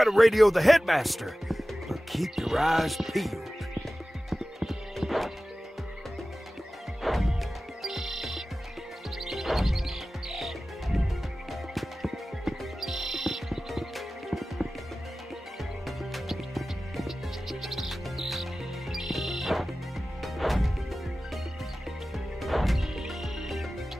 gotta radio the headmaster, but keep your eyes peeled.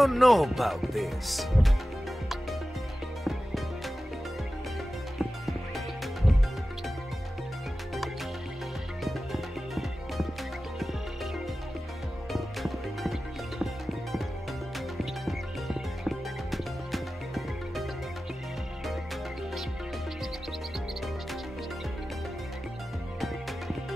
Don't know about this.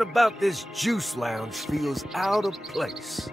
Something about this juice lounge feels out of place.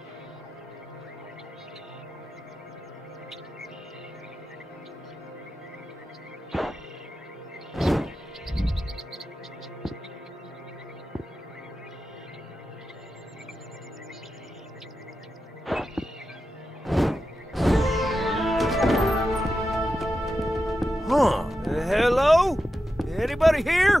Anybody here?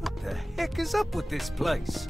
What the heck is up with this place?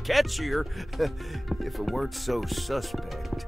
catchier if it weren't so suspect.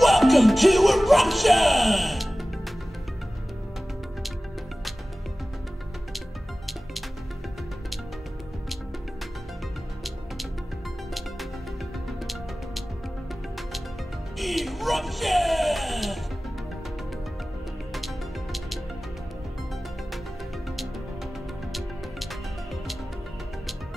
Welcome to Eruption!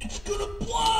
It's gonna blow!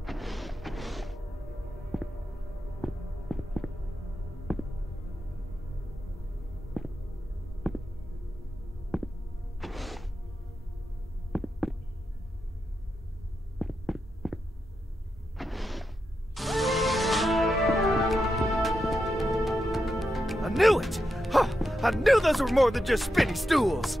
Knew those were more than just spinny stools!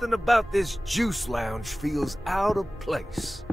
Something about this juice lounge feels out of place.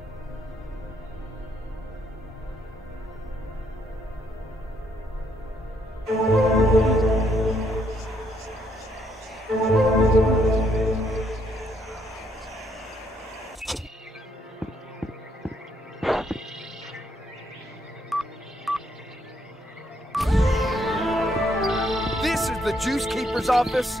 Office?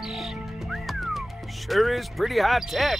Sure is pretty high tech.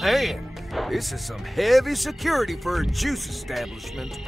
Man, this is some heavy security for a juice establishment.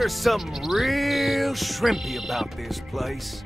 There's something real shrimpy about this place.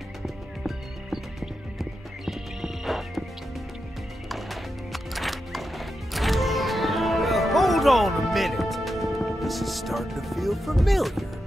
Now, hold on a minute. This is starting to feel familiar.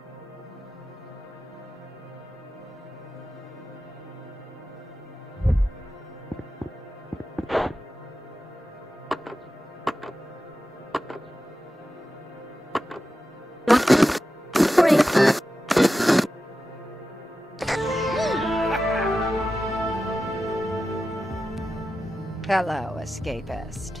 Hello, escapist.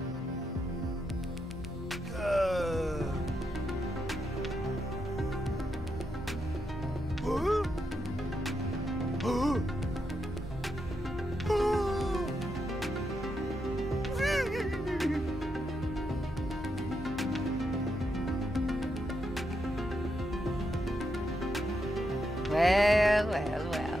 Well, well, well.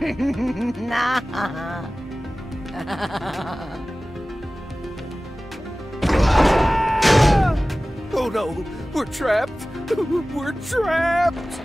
nah. Oh no, we're trapped! We're trapped!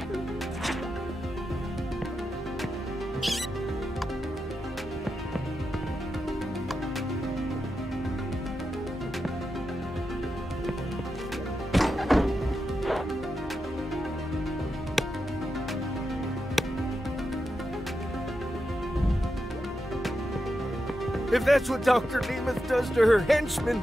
Dr. Nemeth does to her henchmen,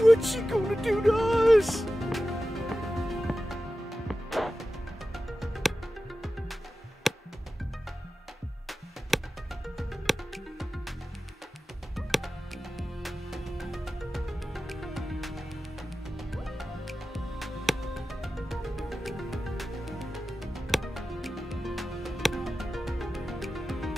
what's she gonna do to us?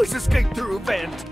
Always escape through a vent!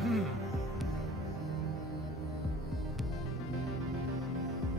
Hmm.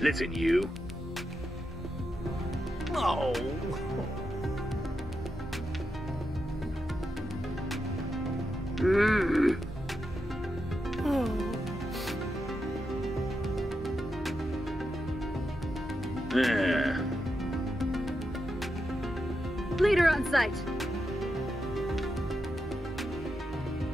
listen, you. Oh.